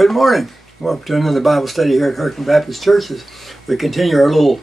Good morning. Welcome to another Bible study here at Hurricane Baptist Churches. We continue our little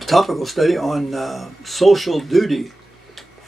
topical study on uh, social duty.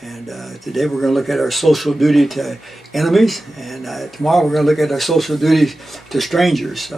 And uh, today we're going to look at our social duty to enemies, and uh, tomorrow we're going to look at our social duty to strangers.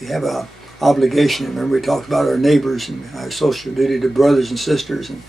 we have a obligation. Remember, we talked about our neighbors and our social duty to brothers and sisters, and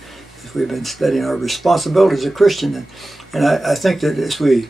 we've been studying our responsibility as a Christian. And, and I, I think that as we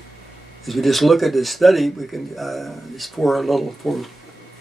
as we just look at this study, we can uh, just pour a little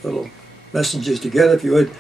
little messages together, if you would.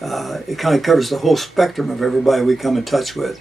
Uh, it kind of covers the whole spectrum of everybody we come in touch with.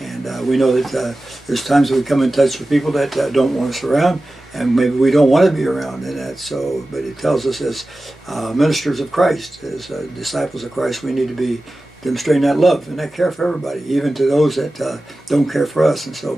And uh, we know that uh, there's times we come in touch with people that uh, don't want us around, and maybe we don't want to be around in that. So, but it tells us as uh, ministers of Christ, as uh, disciples of Christ, we need to be demonstrating that love and that care for everybody, even to those that uh, don't care for us. And so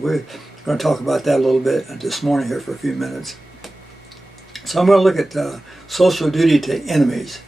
we're going to talk about that a little bit this morning here for a few minutes. So I'm going to look at social duty to enemies.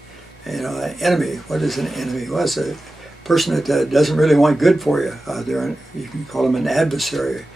You know, an enemy. What is an enemy? Well, it's a person that uh, doesn't really want good for you. Uh, they're you can call them an adversary.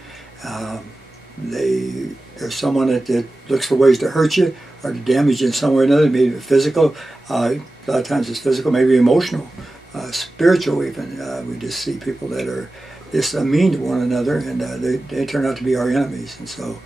Um, they they're someone that, that, looks for ways to hurt you or to damage you in some way or another. Maybe physical. Uh, a lot of times it's physical. Maybe emotional, uh, spiritual even. Uh, we just see people that are just uh, mean to one another, and they they turn out to be our enemies. And so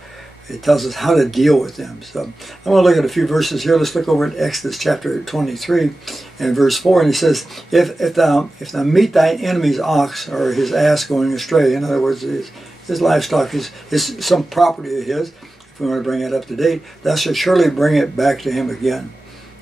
it tells us how to deal with them. So I'm going to look at a few verses here. Let's look over at Exodus chapter 23 and verse 4. And it says, if, if, thou, if thou meet thy enemy's ox or his ass going astray, in other words, his, his livestock is, is some property of his, if we want to bring it up to date, thou shalt surely bring it back to him again.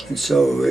And so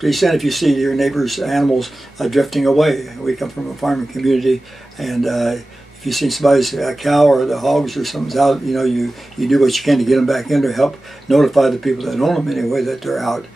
he said if you see your neighbor's animals uh, drifting away, we come from a farming community, and uh, if you see somebody's a cow or the hogs or something's out, you know, you, you do what you can to get them back in to help notify the people that own them anyway that they're out.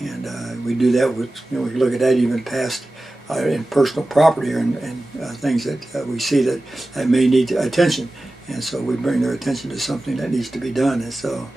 And uh, we do that with, you know, we look at that even past uh, in personal property and, and uh, things that uh, we see that, that may need attention. And so we bring their attention to something that needs to be done. And so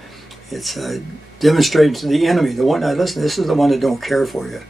it's uh, demonstrating to the enemy, the one, now listen, this is the one that don't care for you.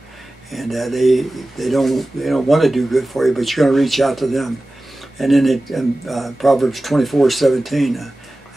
And uh, they, they don't, they don't want to do good for you, but you're going to reach out to them. And then it, in uh, Proverbs 24, 17, uh,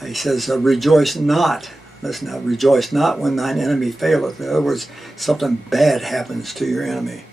he says, uh, rejoice not. Listen now, rejoice not when thine enemy faileth. In other words, something bad happens to your enemy.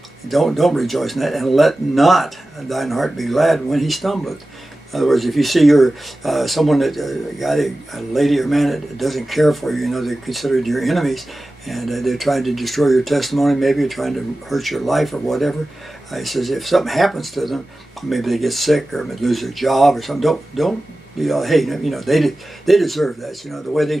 Don't, don't rejoice in that, and let not thine heart be glad when he stumbleth. In other words, if you see your uh, someone that uh, a guy, a lady or man that doesn't care for you, you know they're considered your enemies, and uh, they're trying to destroy your testimony. Maybe they're trying to hurt your life or whatever. Uh, he says if something happens to them, maybe they get sick or lose their job or something. Don't don't you know, hey, you know, they they deserve that. You know, the way they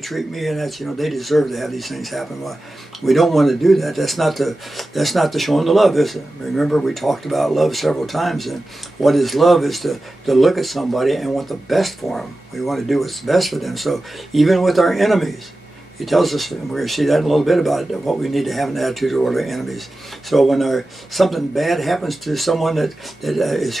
treat me and that's, you know, they deserve to have these things happen. Well, we don't want to do that. That's not the that's not the showing the love, is it? Remember, we talked about love several times, and what is love is to to look at somebody and want the best for them. We want to do what's best for them. So even with our enemies, he tells us, and we're going to see that in a little bit about what we need to have an attitude toward our enemies. So when our, something bad happens to someone that, that uh, is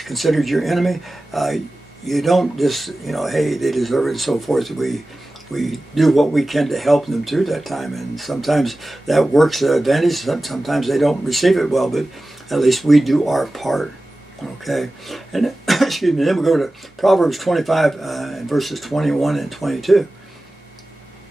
considered your enemy, uh, you don't just, you know, hey, they deserve it and so forth. We, we do what we can to help them through that time. And sometimes that works to advantage. Sometimes they don't receive it well, but at least we do our part. Okay. And excuse me, then we go to Proverbs 25 uh, and verses 21 and 22.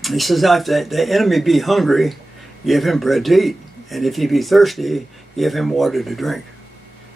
He says, Now if the, the enemy be hungry, give him bread to eat. And if he be thirsty, give him water to drink.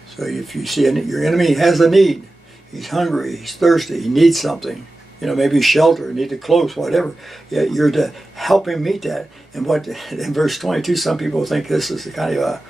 So if you see your enemy has a need, he's hungry, he's thirsty, he needs something, you know, maybe shelter, need to clothes, whatever. Yeah, you're to help him meet that. And what in verse 22, some people think this is kind of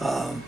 a, um,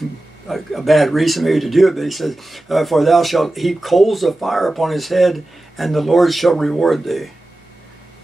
a, a, bad reason maybe to do it, but he says, uh, For thou shalt heap coals of fire upon his head, and the Lord shall reward thee.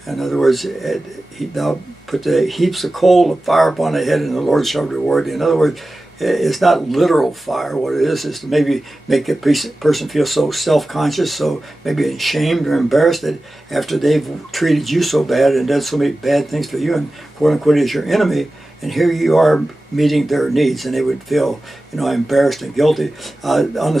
In other words, it, he, thou put the heaps of coal of fire upon the head, and the Lord shall reward thee. In other words, it's not literal fire. What it is is to maybe make a person feel so self-conscious, so maybe ashamed or embarrassed that after they've treated you so bad and done so many bad things for you, and quote unquote is your enemy, and here you are meeting their needs, and they would feel, you know, embarrassed and guilty. Uh, on the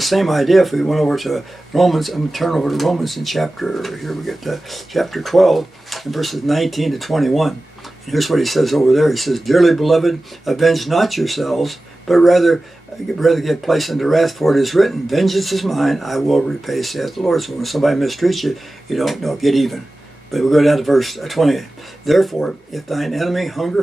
same idea, if we went over to Romans, I'm going to turn over to Romans in chapter, here we get to chapter 12, and verses 19 to 21. And here's what he says over there. He says, Dearly beloved, avenge not yourselves, but rather rather give place unto wrath, for it is written, Vengeance is mine, I will repay, saith the Lord. So when somebody mistreats you, you don't, don't get even. But we go down to verse 20. Therefore, if thine enemy hunger,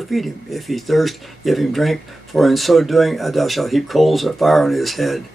feed him. If he thirst, give him drink. For in so doing, uh, thou shalt heap coals of fire on his head.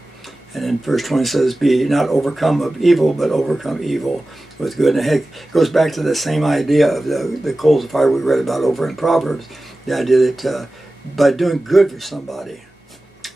And then verse 20 says, Be not overcome of evil, but overcome evil with good. And it goes back to the same idea of the, the coals of fire we read about over in Proverbs. The idea that uh, by doing good for somebody,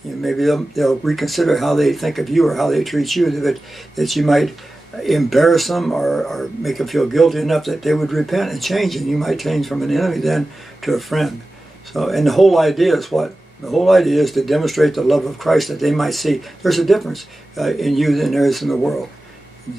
you know, maybe they'll, they'll, reconsider how they think of you or how they treat you, that, that you might embarrass them or, or make them feel guilty enough that they would repent and change, and you might change from an enemy then to a friend. So, and the whole idea is what? The whole idea is to demonstrate the love of Christ that they might see there's a difference uh, in you than there is in the world.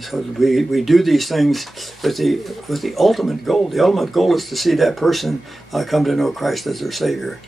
So we, we do these things with the with the ultimate goal. The ultimate goal is to see that person uh, come to know Christ as their Savior.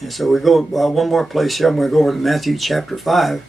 And so we go well, one more place here. I'm going to go over to Matthew chapter 5,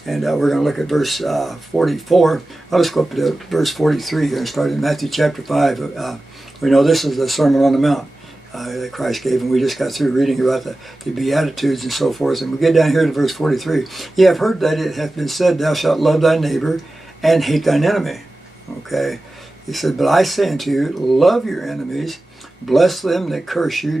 and uh, we're going to look at verse uh, 44. I'll just go up to verse 43 here, and start in Matthew chapter 5. Uh, we know this is the Sermon on the Mount. Uh, that Christ gave, and we just got through reading about the, the Beatitudes and so forth. And we get down here to verse 43. Ye have heard that it hath been said, Thou shalt love thy neighbor and hate thine enemy. Okay? He said, But I say unto you, love your enemies, bless them that curse you,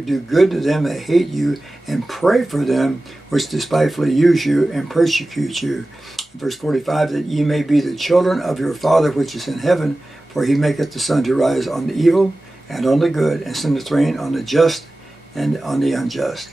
do good to them that hate you, and pray for them which despitefully use you and persecute you. Verse 45, that ye may be the children of your Father which is in heaven, for he maketh the sun to rise on the evil and on the good, and sendeth rain on the just and on the unjust.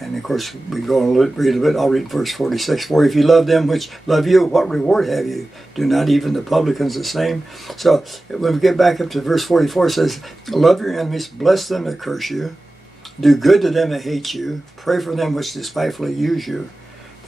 And of course, we go and read a bit. I'll read verse 46. For if you love them which love you, what reward have you? Do not even the publicans the same? So when we get back up to verse 44, it says, Love your enemies, bless them that curse you, do good to them that hate you, pray for them which despitefully use you.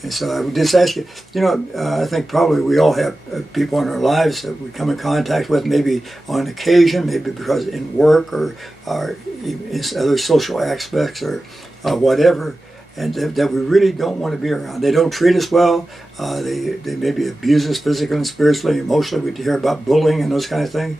And so I would just ask you, you know, uh, I think probably we all have uh, people in our lives that we come in contact with, maybe on occasion, maybe because in work or, or other social aspects or uh, whatever, and that, that, we really don't want to be around. They don't treat us well. Uh, they, they maybe abuse us physically and spiritually, emotionally. We hear about bullying and those kind of things.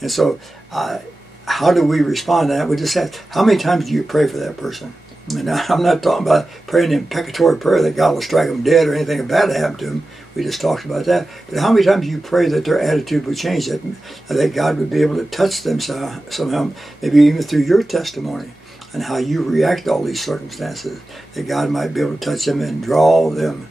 And so, uh, how do we respond to that? We just have, how many times do you pray for that person? And I'm not talking about praying in imprecatory prayer that God will strike them dead or anything bad to happen to them. We just talked about that. But how many times do you pray that their attitude would change, that, that God would be able to touch them somehow, maybe even through your testimony and how you react to all these circumstances, that God might be able to touch them and draw them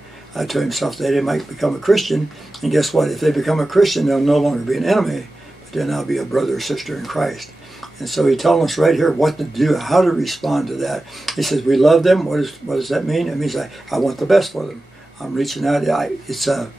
uh, to himself, that they might become a Christian. And guess what? If they become a Christian, they'll no longer be an enemy, but then they'll be a brother or sister in Christ. And so he tells us right here what to do, how to respond to that. He says, we love them. What, is, what does that mean? It means I, I want the best for them. I'm reaching out. I, it's, uh,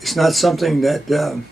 it's not something that, um,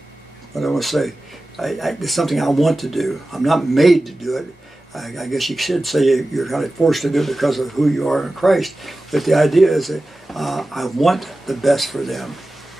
what I want to say, I, I, it's something I want to do. I'm not made to do it. I, I guess you should say you're kind of forced to do it because of who you are in Christ. But the idea is that uh, I want the best for them.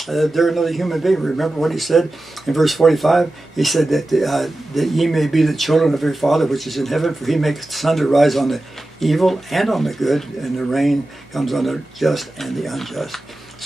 Uh, they're another human being. Remember what he said in verse 45? He said that uh, that ye may be the children of your Father which is in heaven, for he maketh the sun to rise on the evil and on the good, and the rain comes on the just and the unjust.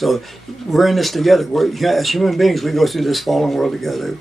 So we're in this together. We're, as human beings, we go through this fallen world together.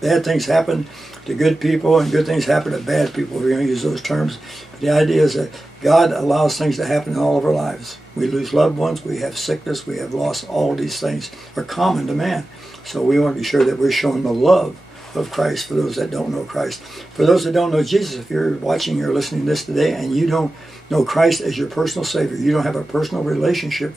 Bad things happen to good people, and good things happen to bad people. We're going to use those terms. But the idea is that God allows things to happen in all of our lives. We lose loved ones, we have sickness, we have loss. All these things are common to man. So we want to be sure that we're showing the love of Christ for those that don't know Christ. For those that don't know Jesus, if you're watching or listening to this today and you don't know Christ as your personal Savior, you don't have a personal relationship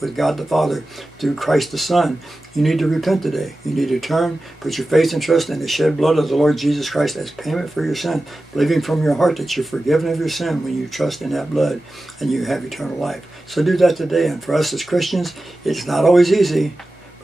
with God the Father through Christ the Son, you need to repent today. You need to turn, put your faith and trust in the shed blood of the Lord Jesus Christ as payment for your sin, believing from your heart that you're forgiven of your sin when you trust in that blood and you have eternal life. So do that today. And for us as Christians, it's not always easy,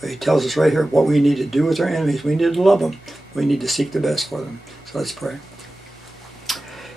he tells us right here what we need to do with our enemies. We need to love them. We need to seek the best for them. So let's pray.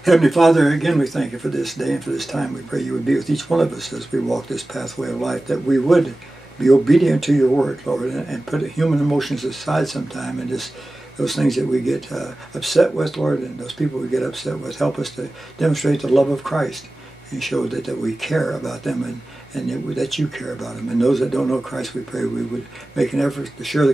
Heavenly Father, again we thank you for this day and for this time. We pray you would be with each one of us as we walk this pathway of life, that we would be obedient to your word, Lord, and, put human emotions aside sometime and just those things that we get uh, upset with, Lord, and those people we get upset with, help us to demonstrate the love of Christ and show that, that we care about them and, and that, that you care about them. And those that don't know Christ, we pray we would make an effort to share the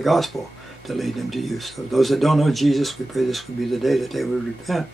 gospel to lead them to you. So those that don't know Jesus, we pray this would be the day that they would repent,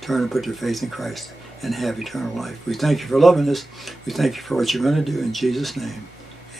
turn and put their faith in Christ and have eternal life. We thank you for loving us. We thank you for what you're going to do in Jesus' name.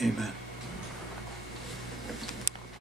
Amen.